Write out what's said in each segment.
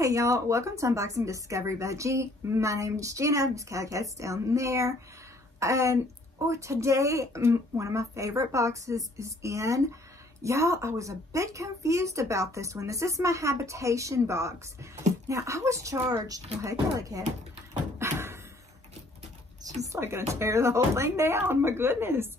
Hey y'all, welcome to Unboxing Discovery G. My name is Gina, Miss Cat's down there. And oh, today, one of my favorite boxes is in. Y'all, I was a bit confused about this one. This is my habitation box. Now, I was charged, oh hey, Kelly Cat. She's like gonna tear the whole thing down, my goodness.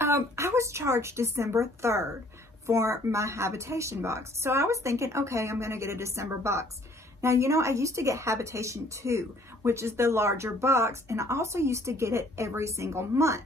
Um, I was charged December 3rd for my habitation box. So I was thinking, okay, I'm gonna get a December box. Now, you know, I used to get Habitation 2, which is the larger box, and I also used to get it every single month.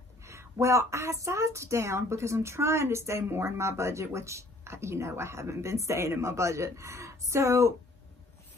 Well, I sized down because I'm trying to stay more in my budget, which, you know, I haven't been staying in my budget. So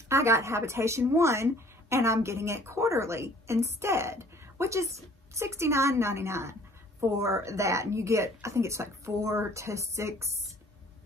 I got Habitation 1, and I'm getting it quarterly instead, which is $69.99 for that. And you get, I think it's like four to six,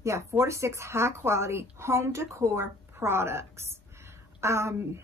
yeah, four to six high quality home decor products. Um,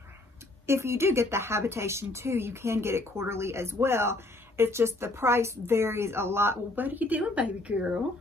if you do get the Habitation 2, you can get it quarterly as well. It's just the price varies a lot. Well, what are you doing, baby girl?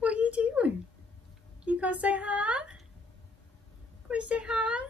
What are you doing? You gonna say hi? Gonna say hi?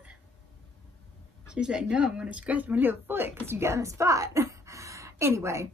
She said, no, I'm gonna scratch my little foot because you got in a spot. anyway,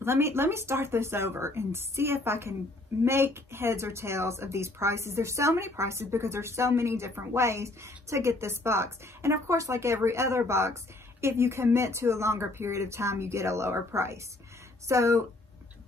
let me let me start this over and see if I can make heads or tails of these prices. There's so many prices because there's so many different ways to get this box. And of course, like every other box, if you commit to a longer period of time, you get a lower price. So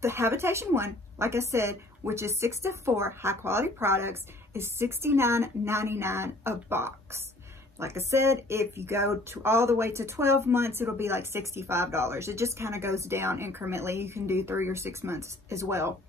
the Habitation one, like I said, which is six to four high quality products, is $69.99 a box. Like I said, if you go to all the way to 12 months, it'll be like $65. It just kind of goes down incrementally. You can do three or six months as well.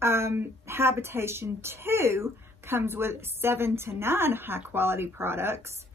Um, Habitation 2 comes with seven to nine high quality products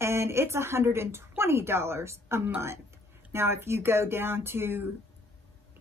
and it's $120 a month. Now, if you go down to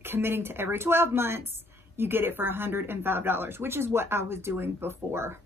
committing to every 12 months, you get it for $105, which is what I was doing before.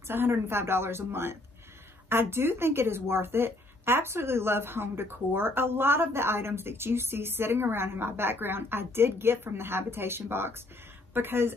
It's $105 a month. I do think it is worth it. Absolutely love home decor. A lot of the items that you see sitting around in my background, I did get from the Habitation box because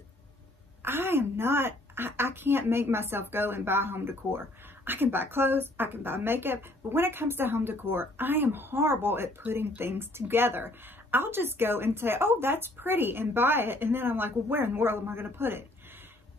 I am not, I, I can't make myself go and buy home decor. I can buy clothes, I can buy makeup, but when it comes to home decor, I am horrible at putting things together. I'll just go and say, oh, that's pretty and buy it. And then I'm like, well, where in the world am I going to put it?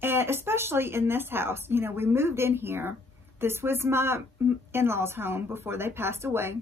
And especially in this house, you know, we moved in here this was my in-laws home before they passed away.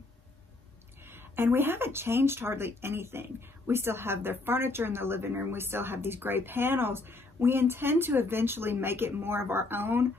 And we haven't changed hardly anything. We still have their furniture in the living room. We still have these gray panels. We intend to eventually make it more of our own.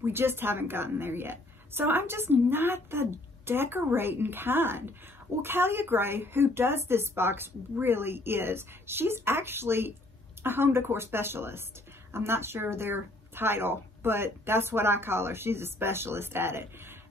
We just haven't gotten there yet. So I'm just not the decorating kind. Well, Kalia Gray, who does this box, really is. She's actually a home decor specialist. I'm not sure their title, but that's what I call her. She's a specialist at it.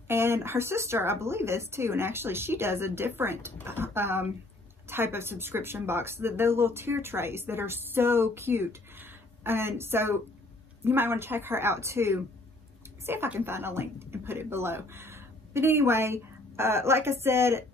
And her sister, I believe, is too. And actually, she does a different um, type of subscription box. The, the little tier trays that are so cute. And so you might want to check her out too. See if I can find a link and put it below. But anyway, uh, like I said,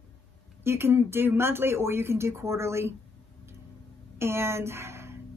you can do monthly or you can do quarterly. And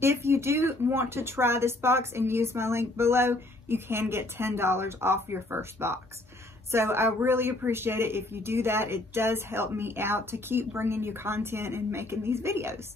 if you do want to try this box and use my link below, you can get $10 off your first box. So I really appreciate it if you do that. It does help me out to keep bringing you content and making these videos.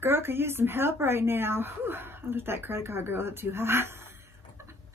Girl could use some help right now. Whew, I let that credit card girl up too high.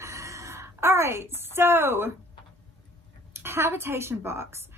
All right, so habitation box.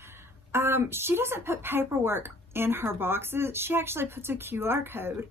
Um, she doesn't put paperwork in her boxes. She actually puts a QR code.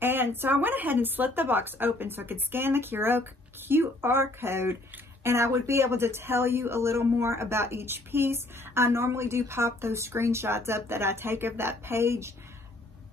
And so I went ahead and slit the box open so I could scan the QR QR code and I would be able to tell you a little more about each piece. I normally do pop those screenshots up that I take of that page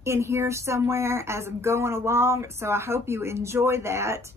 in here somewhere as I'm going along. So I hope you enjoy that.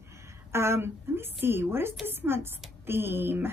Um, let me see, what is this month's theme?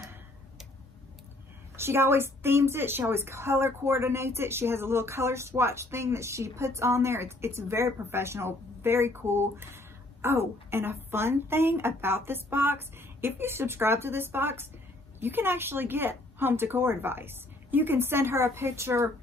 She always themes it. She always color coordinates it. She has a little color swatch thing that she puts on there. It's, it's very professional, very cool. Oh, and a fun thing about this box, if you subscribe to this box, you can actually get home decor advice. You can send her a picture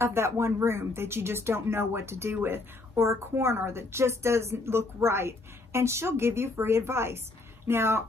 of that one room that you just don't know what to do with or a corner that just doesn't look right and she'll give you free advice. Now,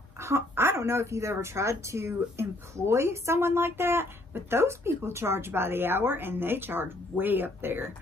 I don't know if you've ever tried to employ someone like that, but those people charge by the hour and they charge way up there.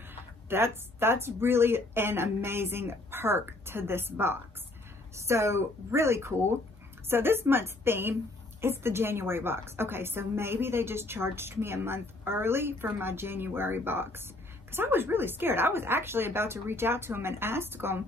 That's, that's really an amazing perk to this box. So really cool. So this month's theme is the January box. Okay, so maybe they just charged me a month early for my January box. Because I was really scared. I was actually about to reach out to them and ask them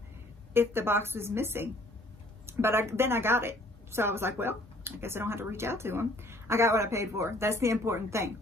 if the box was missing. But I, then I got it. So I was like, well, I guess I don't have to reach out to them. I got what I paid for. That's the important thing.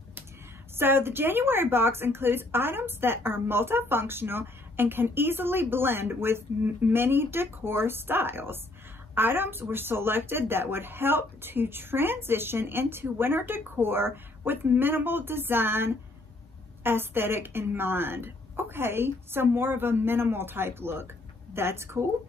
So the January box includes items that are multifunctional and can easily blend with many decor styles. Items were selected that would help to transition into winter decor with minimal design aesthetic in mind. Okay, so more of a minimal type look. That's cool.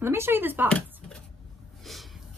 Let me show you this box.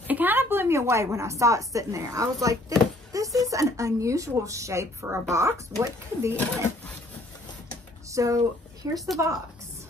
It kind of blew me away when I saw it sitting there. I was like, this, this is an unusual shape for a box. What could be in it? So here's the box.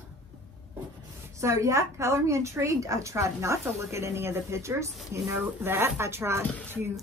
So yeah, color me intrigued. I tried not to look at any of the pictures. You know that. I tried to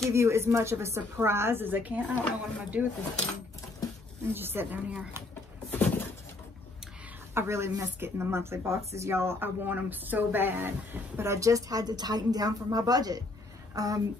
give you as much of a surprise as I can. I don't know what I'm to do with this thing. Let me just sit down here. I really miss getting the monthly boxes, y'all. I want them so bad, but I just had to tighten down for my budget. Um,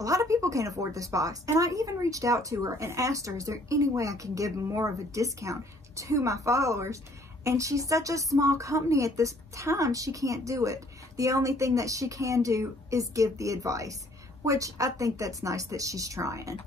a lot of people can't afford this box, and I even reached out to her and asked her, is there any way I can give more of a discount to my followers? And she's such a small company at this time, she can't do it. The only thing that she can do is give the advice, which I think that's nice that she's trying.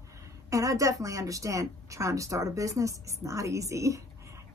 And I definitely understand trying to start a business is not easy.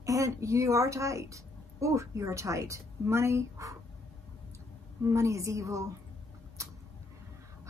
And you are tight. Oh, you are tight. Money, money is evil.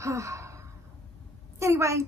Ah. Anyway,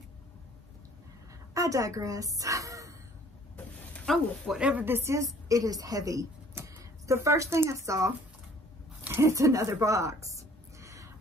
I digress. oh, whatever this is, it is heavy. The first thing I saw, it's another box.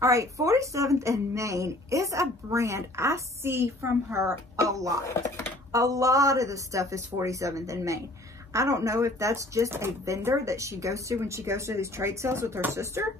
All right, 47th and Main is a brand I see from her a lot. A lot of the stuff is 47th and Main. I don't know if that's just a vendor that she goes to when she goes to these trade sales with her sister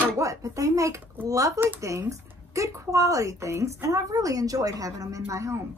or what, but they make lovely things, good quality things, and I've really enjoyed having them in my home.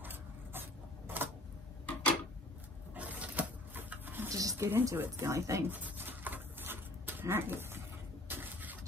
just get into it, it's the only thing. All right,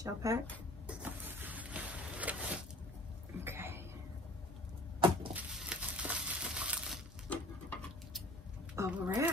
gel pack. Okay. Bubble wrap.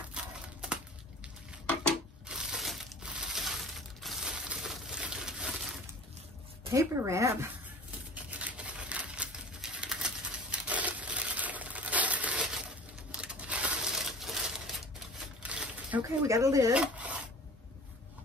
Okay, we got a lid.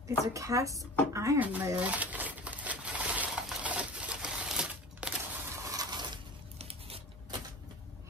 It's a cast iron lid.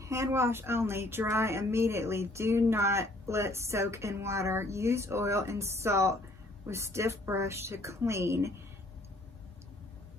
Hand wash only, dry immediately. Do not let soak in water. Use oil and salt with stiff brush to clean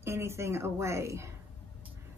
anything away.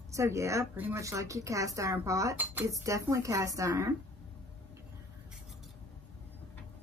So yeah, pretty much like your cast iron pot. It's definitely cast iron.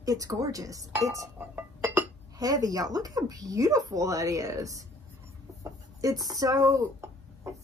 It's gorgeous. It's heavy, y'all. Look how beautiful that is. It's so,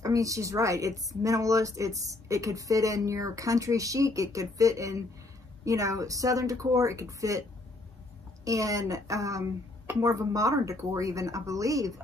I mean, she's right. It's minimalist. It's It could fit in your country chic. It could fit in, you know, southern decor. It could fit in um, more of a modern decor even, I believe.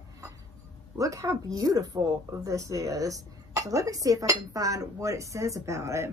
Look how beautiful this is. So let me see if I can find what it says about it.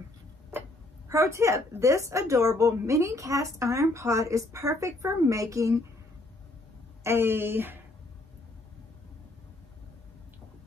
Pro tip, this adorable mini cast iron pot is perfect for making a,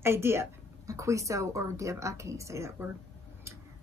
a dip, a queso or a dip. I can't say that word.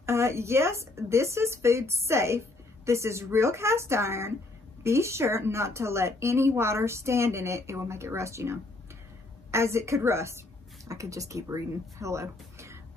Uh, yes, this is food safe. This is real cast iron. Be sure not to let any water stand in it. It will make it rust, you know as it could rust. I could just keep reading. Hello.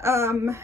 Um,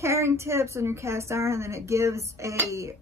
caring tips on your cast iron, and then it gives a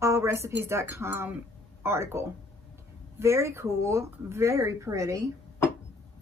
allrecipes.com article. Very cool, very pretty,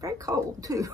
very cold too.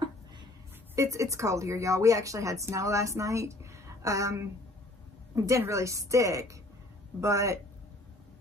it's it's cold here, y'all. We actually had snow last night. Um, didn't really stick, but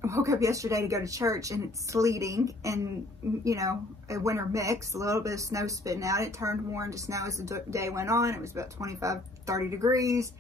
woke up yesterday to go to church and it's sleeting and, you know, a winter mix, a little bit of snow spitting out. It turned more into snow as the day went on. It was about 25, 30 degrees.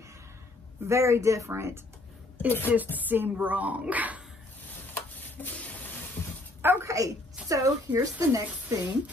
Very different. It just seemed wrong. Okay, so here's the next thing.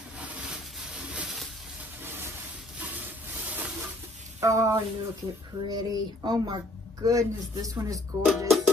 Oh, look at pretty. Oh my goodness, this one is gorgeous.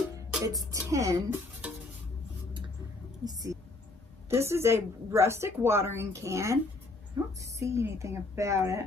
It's 10. See. This is a rustic watering can. I don't see anything about it.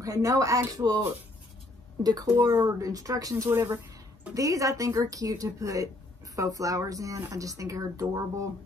Okay, no actual decor instructions, whatever. These I think are cute to put faux flowers in. I just think they're adorable.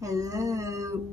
Hello.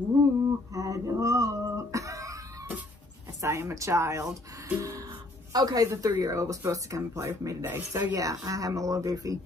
Ooh, hello. yes, I am a child. Okay, the three-year-old was supposed to come and play with me today. So yeah, I am a little goofy.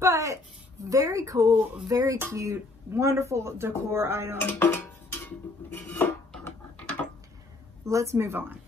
But very cool, very cute, wonderful decor item. Let's move on.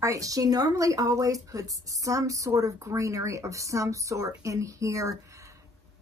All right, she normally always puts some sort of greenery of some sort in here.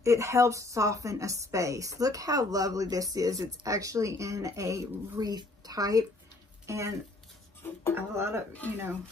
It helps soften a space. Look how lovely this is. It's actually in a wreath type and a lot of, you know,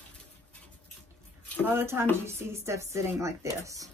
a lot of times you see stuff sitting like this.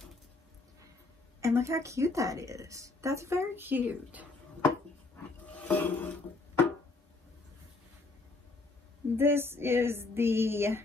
And look how cute that is. That's very cute. This is the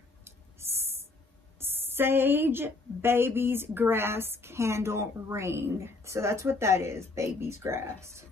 Sage Baby's Grass Candle Ring. So that's what that is, Baby's Grass.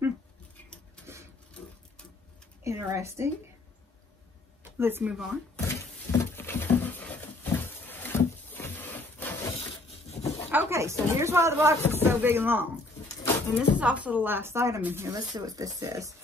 Hmm. Interesting. Let's move on. Okay, so here's why the box is so big and long. And this is also the last item in here. Let's see what this says.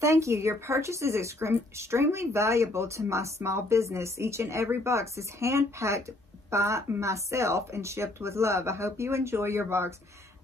Thank you. Your purchase is extremely valuable to my small business. Each and every box is hand-packed by myself and shipped with love. I hope you enjoy your box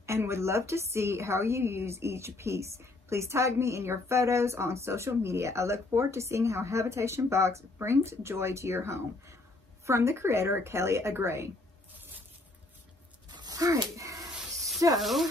and would love to see how you use each piece. Please tag me in your photos on social media. I look forward to seeing how Habitation Box brings joy to your home. From the creator, Kelly Agray. All right, so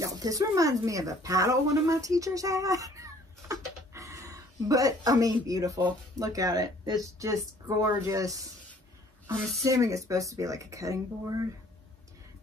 Y'all, this reminds me of a paddle one of my teachers had. but, I mean, beautiful. Look at it. It's just gorgeous. I'm assuming it's supposed to be like a cutting board.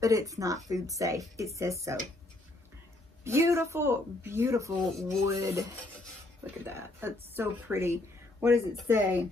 But it's not food safe. It says so. Beautiful, beautiful wood. Look at that. That's so pretty. What does it say?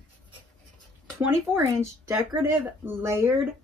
24 inch decorative layered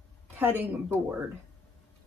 cutting board.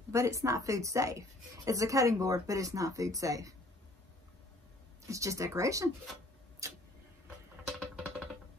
But it's not food safe. It's a cutting board, but it's not food safe. It's just decoration.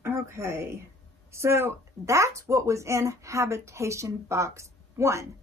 Okay, so that's what was in Habitation Box 1.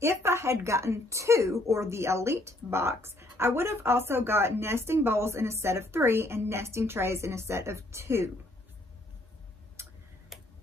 If I had gotten two, or the Elite box, I would have also got nesting bowls in a set of three and nesting trays in a set of two.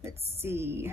Let's see.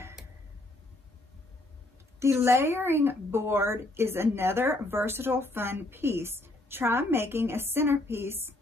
The layering board is another versatile fun piece. Try making a centerpiece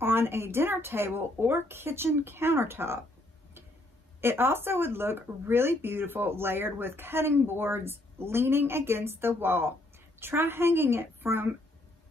on a dinner table or kitchen countertop. It also would look really beautiful layered with cutting boards leaning against the wall. Try hanging it from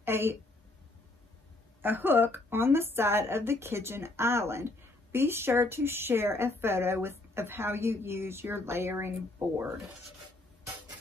a, a hook on the side of the kitchen island. Be sure to share a photo with, of how you use your layering board.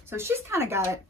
So she's kind of got it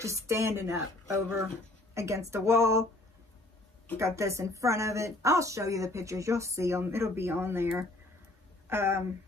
just standing up over against the wall. Got this in front of it. I'll show you the pictures. You'll see them. It'll be on there. Um,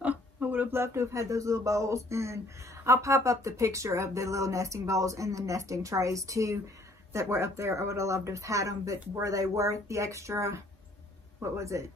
oh, I would have loved to have had those little bowls. And I'll pop up the picture of the little nesting bowls and the nesting trays too that were up there. I would have loved to have had them, but were they worth the extra, what was it,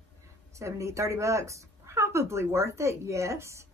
70, 30 bucks? Probably worth it, yes.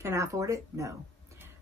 Can I afford it? No.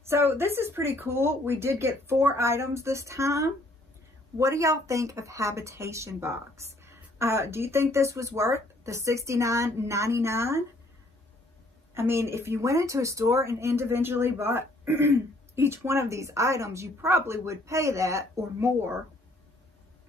So this is pretty cool. We did get four items this time. What do y'all think of Habitation Box? Uh, do you think this was worth the $69.99? I mean, if you went into a store and individually bought each one of these items, you probably would pay that or more.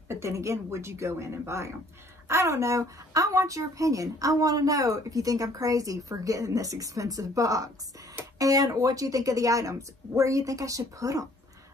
But then again, would you go in and buy them? I don't know. I want your opinion. I want to know if you think I'm crazy for getting this expensive box and what do you think of the items, where you think I should put them.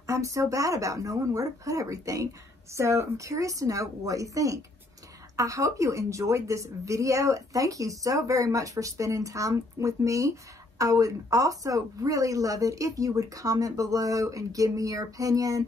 I'm so bad about knowing where to put everything. So I'm curious to know what you think. I hope you enjoyed this video. Thank you so very much for spending time with me. I would also really love it if you would comment below and give me your opinion.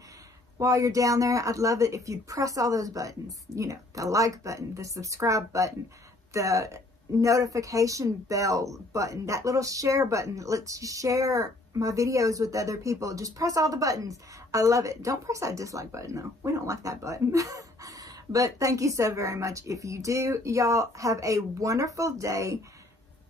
While you're down there, I'd love it if you'd press all those buttons. You know, the like button, the subscribe button, the notification bell button, that little share button that lets you share my videos with other people. Just press all the buttons. I love it. Don't press that dislike button though. We don't like that button. but thank you so very much if you do. Y'all have a wonderful day.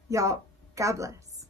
Y'all, God bless.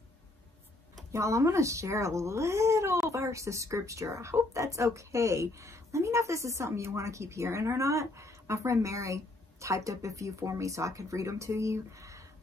Y'all, I'm going to share a little of scripture. I hope that's okay. Let me know if this is something you want to keep hearing or not. My friend Mary typed up a few for me so I could read them to you.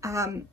Um,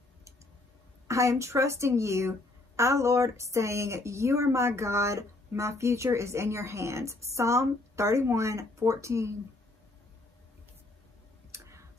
I am trusting you, our Lord, saying, You are my God. My future is in your hands. Psalm 31, 14.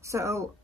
So,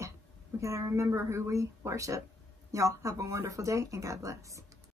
yeah, we got to remember who we worship. Y'all have a wonderful day and God bless.